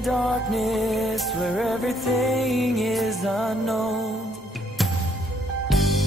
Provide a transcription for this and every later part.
darkness where everything is unknown.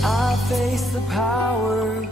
I face the power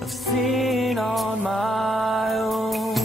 of sin on my own.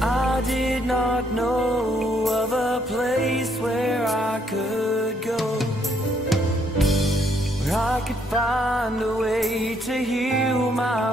I did not know of a place where I could go, where I could find a way to heal my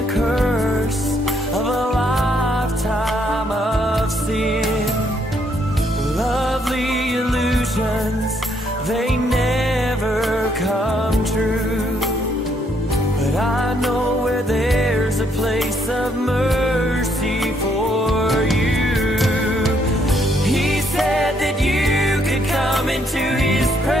praise.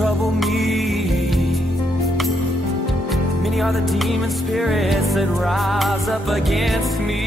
trouble me. Many are the demon spirits that rise up against me.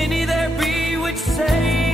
Many there be which say,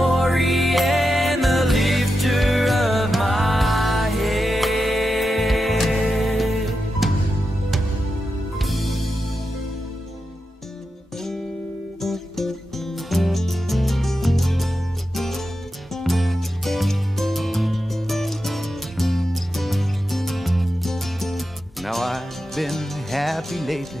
lately,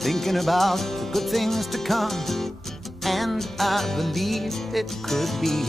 thinking about the good things to come. And I believe it could be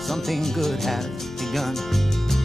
something good has begun.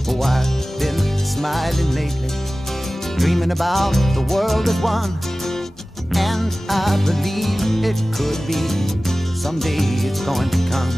Oh, I've been smiling lately, dreaming about the world as one. And I believe it could be someday it's going to come.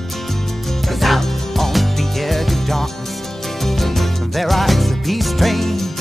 Cause out on the edge of darkness, there rides a peace train.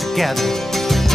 Together.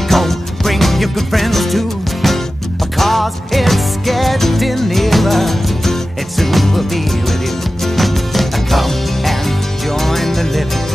Go bring your good friends too. Cause it's getting nearer. It soon will be with you. Uh, come and join the living.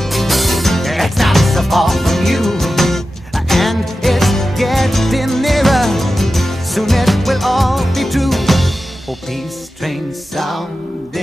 It's not so far from you. Uh, and it's getting nearer. Soon it will all be true. Oh, peace train sounding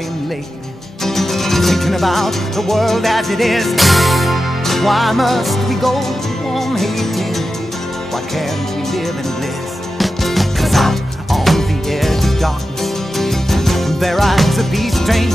crying lately, thinking about the world as it is. Why must we go on hating? Why can't we live in bliss? Cause out on the edge of darkness, there rides a peace train.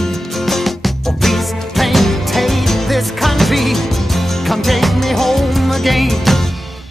Oh, peace train, take this country, come take me home again.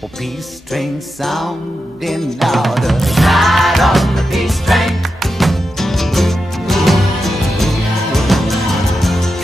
Oh, peace train sounding louder. Ride on the peace train.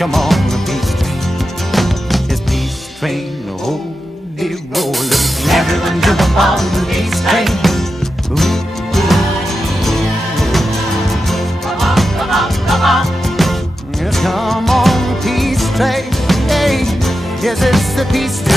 Come on, the peace train. This peace train, holy roller. Everyone jump upon the peace train. Ooh, Come on, come on, come on. Come on, peace train. Hey, yes, it's the peace train.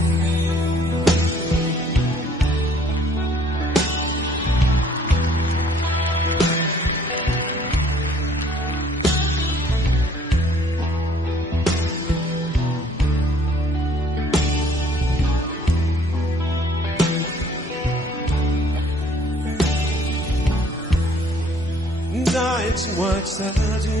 Nights what's I do?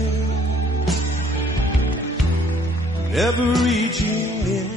Never reaching in.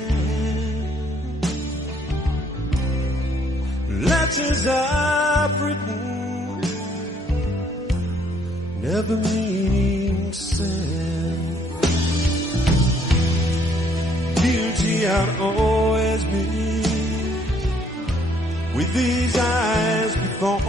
Letters I've written, never meaning to. Beauty I'd always be. With these eyes before,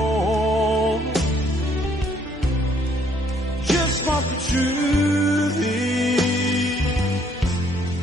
just what the truth is,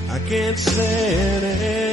I can't say it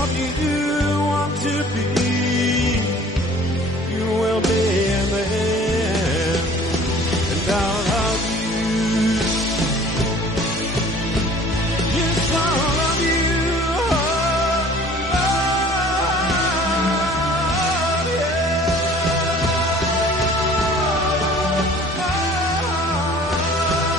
What you want to be,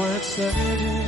were certain,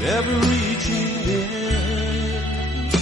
never reaching the end.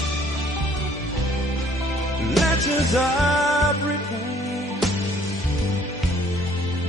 Letters I've written,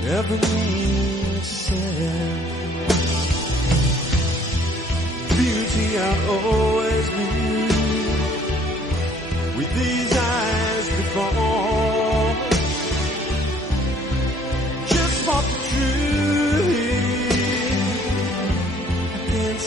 never mean send. Beauty I'll always knew, with these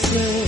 say